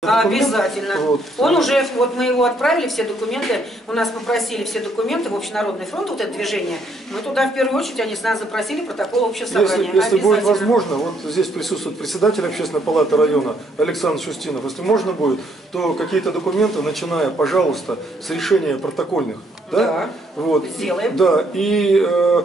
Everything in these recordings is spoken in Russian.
Обязательно. Вот. Он уже, вот мы его отправили, все документы, у нас попросили все документы в Общенародный фронт, вот это движение. Мы туда в первую очередь, они с нас запросили протокол общего Если, собрания. если будет Обязательно. возможно, вот здесь присутствует председатель общественной палаты района Александр Шустинов. Если можно будет, то какие-то документы, начиная, пожалуйста, с решения протокольных. Да? Да. Вот. Сделаем. Да, и э,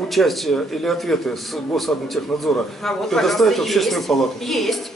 участие или ответы с Госадминтехнадзора А вот, предоставить общественную есть. палату. Есть.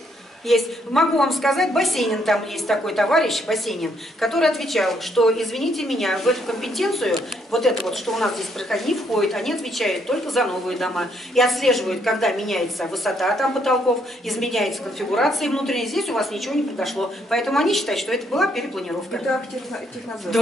Есть. Могу вам сказать, Бассейнин, там есть такой товарищ, Бассейнин, который отвечал, что, извините меня, в эту компетенцию, вот это вот, что у нас здесь проходит, не входит, они отвечают только за новые дома и отслеживают, когда меняется высота там потолков, изменяется конфигурация внутренняя, здесь у вас ничего не произошло. Поэтому они считают, что это была перепланировка. Это акт техно- технадзора.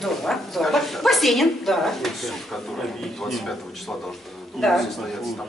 Да, да, да. Бассейнин, да. который 25 числа должен Да. состояться, там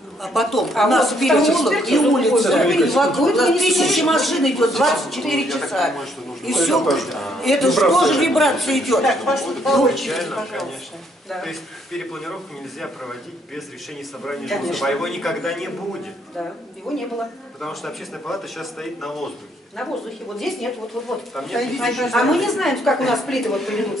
А потом А у нас вот переулок и улица. будет. Вокруг тысячи машин идет 24 Я так часа. понимаю, И Это все. тоже. Это же тоже вибрация идет. Конечно. Да. То есть перепланировку нельзя проводить без решения собрания Конечно. жильцов, а его никогда не будет, Да, его не было. потому что общественная палата сейчас стоит на воздухе. На воздухе. Вот здесь нет, вот, вот, вот. Там нет никаких- А мы не знаем, как у нас плиты вот поведут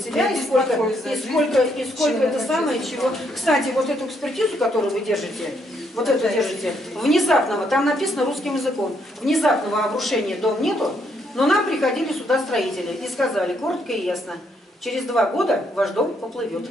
себя, и сколько, и сколько, и сколько это самое, чего. Кстати, вот эту экспертизу, которую вы держите, вот эту держите, внезапного, там написано русским языком, внезапного обрушения дом нету, но нам приходили сюда строители и сказали, коротко и ясно, через два года ваш дом поплывет.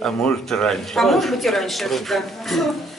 А может раньше. А может быть и раньше, да.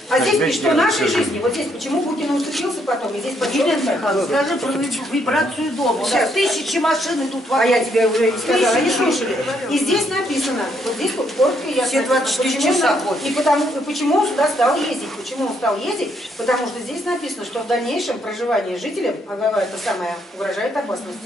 А здесь и что нашей жизни, вот здесь почему Букин уступился потом, и здесь. Михайловна, скажи про ви- вибрацию дома. Нас тысячи машин идут А вокруг. я тебе уже и сказала, они слушали. И здесь написано, вот здесь вот коротко и ясно. Все 24 Почему часа. И потому, и почему он сюда стал ездить? Почему он стал ездить? Потому что здесь написано, что в дальнейшем проживание жителям, а это самое, угрожает опасность.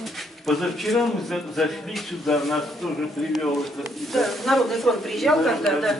Позавчера мы за- зашли сюда, нас тоже привел этот... Да, Народный фронт приезжал когда, да.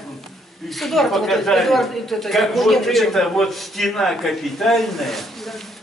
С Эдуардом, вот Показали, Эдуард, вот это, как вот эта вот стена капитальная,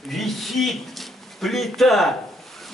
висит плита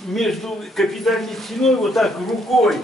между капитальной стеной вот так рукой.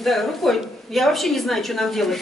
Да, рукой. Я вообще не знаю, что нам делать.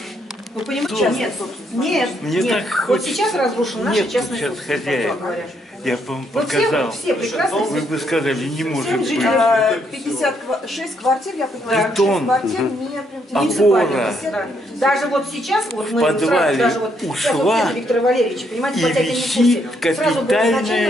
Вы понимаете? Сейчас, нет, нет, Мне нет. так вот хочется. сейчас разрушен наш Нет частный сейчас суд, хозяев. собственно говоря. Я бы вам Вот все, показал. все прекрасно. Вы бы сказали, не может быть. жители- А, 56 квартир, я понимаю, Бетон. 6 квартир не. Опора. Да. Даже вот сейчас, вот мы подвале сразу, даже вот вот ушла, Виктор Виктор Валерьевич, понимаете, и хотя это не курсе, сразу был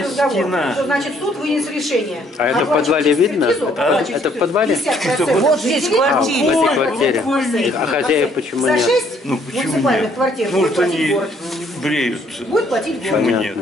разговор, что значит суд вынес решение. А это в подвале видно? Это- в подвале? 50%. Вот здесь жителей, квартиры. А, в этой город, квартире. город, А хозяев почему За нет? 6 Ну почему муниципальных нет? квартир будет платить они город. бреются. Будет платить Почему город.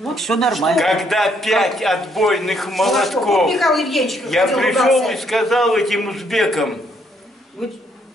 Нет? Все нормально. Когда пять отбойных Вот молотков, Михаил Евгеньевич я пришел и сказал этим узбекам,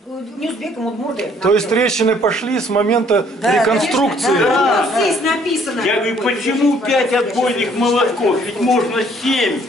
Не узбекам, удмурды. То есть трещины пошли с момента реконструкции. Да, вот здесь написано. я говорю, почему пять отбойных молотков? Ведь можно семь.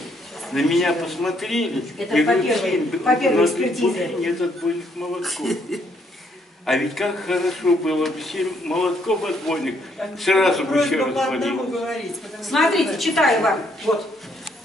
На меня посмотрели. Это Я по говорю, первой- «Семь, по первой у нас экспертизе». Нет отбойных молотков. А ведь как хорошо было бы семь молотков отбойных, сразу бы все развалилось. Смотрите, читаю вам. Вот.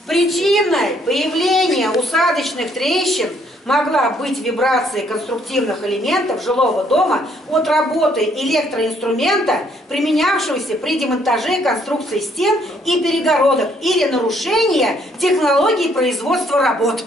Причиной появления усадочных трещин могла быть вибрация конструктивных элементов жилого дома от работы электроинструмента, применявшегося при демонтаже конструкции стен и перегородок или нарушение технологий производства работ.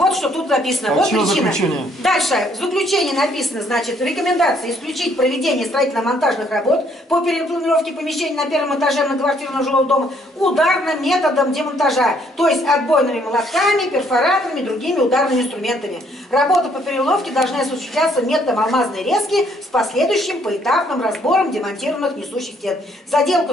Вот что тут написано. А вот причина. заключение? Дальше. В заключении написано, значит, рекомендация исключить проведение строительно-монтажных работ по перепланировке помещений на первом этаже многоквартирного жилого дома ударным методом демонтажа, то есть отбойными молотками, перфораторами другими ударными инструментами. Работа по перепланировке должна осуществляться методом алмазной резки с последующим поэтапным разбором демонтированных несущих стен. Заделка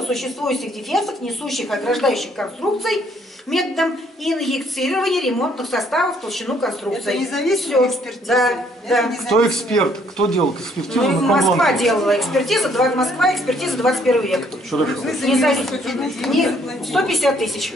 существующих дефектов, несущих ограждающих конструкций, методом инъекцирования ремонтных составов в толщину конструкции. Это независимая экспертиза? Да, Это да. независимая. Кто эксперт? Кто делал экспертизу? Ну, Москва делала экспертизу, два- Москва экспертиза 21 век. Хорошо. Независимо. Не, 150 тысяч.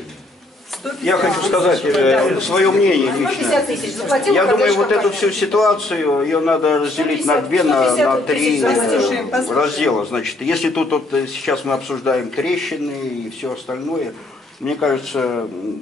Я хочу сказать э, свое мнение 150 лично. Я думаю, вот эту всю ситуацию, ее надо разделить на 150, две, на, на 150 три раздела. Значит, если тут вот э, сейчас мы обсуждаем трещины и все остальное, мне кажется, э,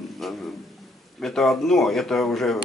это одно, это уже,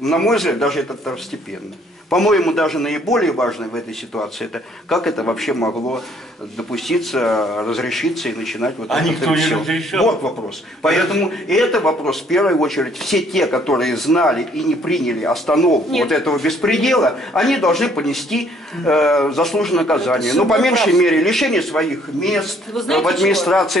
на мой взгляд, даже это второстепенно. По-моему, даже наиболее важное в этой ситуации, это как это вообще могло допуститься, разрешиться и начинать вот А это никто вот не разрешал? Вот вопрос. Поэтому и это вопрос, в первую очередь, все те, которые знали и не приняли остановку вот этого беспредела, они должны понести э, заслуженное наказание. Ну, по меньшей мере, лишение своих мест знаете в администрации,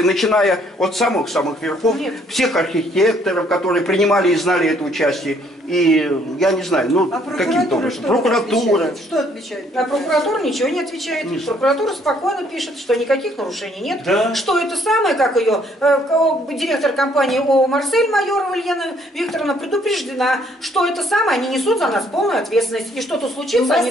начиная от самых-самых верхов, всех архитекторов, которые принимали и знали это участие. И я не знаю, ну, А каким-то образом. Прокуратура. отвечает? Что отвечает? А прокуратура ничего не отвечает. Прокуратура спокойно пишет, что никаких нарушений нет. Да. Что это самое, как ее, э, директор компании ООО «Марсель» Майорова Елена Викторовна предупреждена, что это самое, они несут за нас полную ответственность. И что-то случится, они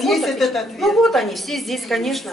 будут этот ответ? Ну вот они, все здесь, конечно.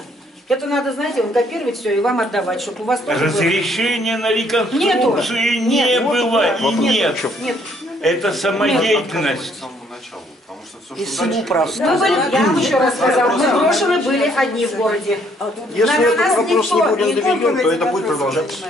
Это надо, знаете, вот копировать все и вам отдавать, чтобы у вас тоже было. Разрешения на реконструкцию Нету. не Нет, вот было да. и нет. Нет. Это самодеятельность. что все, И что дальше... Просто. Мы были, я вам еще раз сказала, мы брошены были одни в городе. Если На этот вопрос не будет доведен, то это будет продолжаться.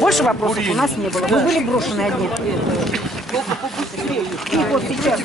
Больше вопросов у нас не было. Мы были брошены одни. И вот сейчас.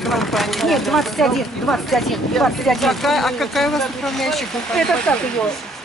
Нет, 21, 21, 21. Какая, а какая у вас управляющая компания? Это как ее?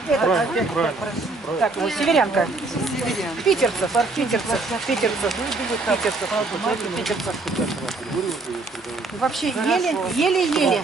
Это, так, ну, северянка. Питерцев, питерцев, питерцев, питерцев, питерцев. Вообще еле, еле-еле,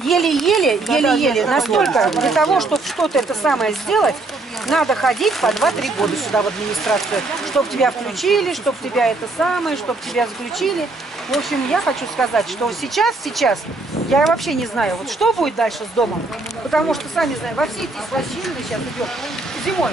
еле-еле, еле-еле. Настолько для того, чтобы что-то это самое сделать, надо ходить по 2-3 года сюда в администрацию, чтобы тебя включили, чтобы тебя это самое, чтобы тебя заключили. В общем, я хочу сказать, что сейчас, сейчас, я вообще не знаю, вот что будет дальше с домом. Потому что, сами знаете, во все эти лощины сейчас идет зимой.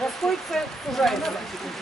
Расходится, сужается.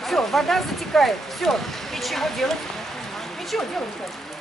Все, вода затекает. Все. И чего делать? И чего делать-то?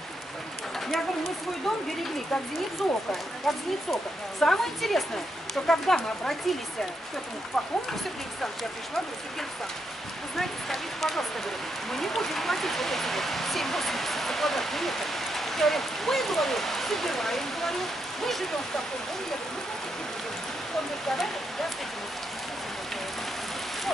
Я говорю, мы свой дом берегли, как ока, как ока. Самое интересное, что когда мы обратились к этому Пахомову Сергею Александровичу, я пришла, говорю, Сергей Александрович, вы знаете, скажите, пожалуйста, говорю, мы не будем платить вот эти вот 7-80 за квадратный. Я говорю, мы, говорю, собираем, говорю, мы живем в таком доме, я говорю, мы платить не будем. Он говорит, давай я